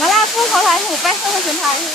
มาลาพูดเขาถ่ายหูไปเขาเป็นคนถ่ายหู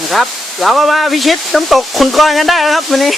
นะครับ เราก็มาพิชิตน้ำตกขุนก้อยกันได้แล้วครับวันนี้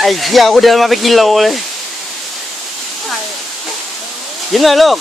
ไอ้เหี้ยกูเดินมาไปนกิโลเลยถ่ายยิ้มหน่อยลูก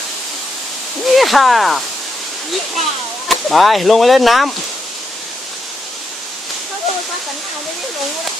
นี่ค่ะยี่ข่าวไปลงไปเล่นน้ำ เขาโทรมาสัญญาไม่ได้รู้นะ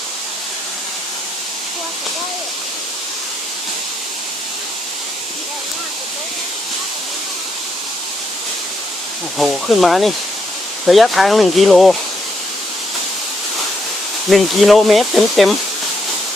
กลัวเขาได้ใหญ่มากเลย โอ้โห ขึ้นมานี่ ระยะทางหนึ่งกิโลหนึ่งกิโลเมตรเต็มเต็ม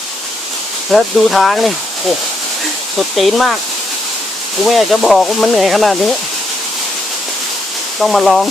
ๆแล้วดูทางนี่โอ้โหสุดตีนมาก กูไม่อยากจะบอกว่ามันเหนื่อยขนาดนี้ ต้องมาลอง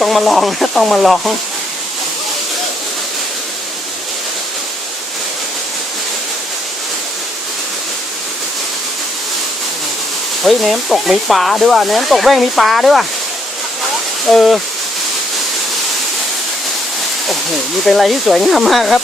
ต้องมาลอง ต้องมาลองเฮ้ยน้ำตกมีปลาด้วยว่ะในน้ำตกแม่งมีปลาด้วยว่ะ เออ โอ้โหนี่เป็นอะไรที่สวยงามมากครับ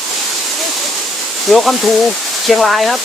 เวลคัมทูเชียงรายครับ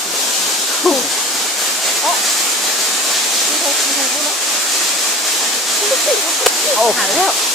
โอ้โห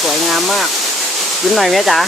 สวยงามมาก ยิ้มหน่อยแม่จ๋า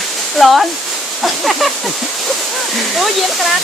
ร้อนโอ้ยเย็นกระด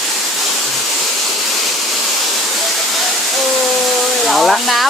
โอ้ยเอาละน้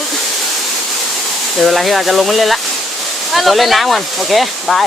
เดี๋ยวเวลาที่เราจะลงมาเล่นละำตัวเล่นน้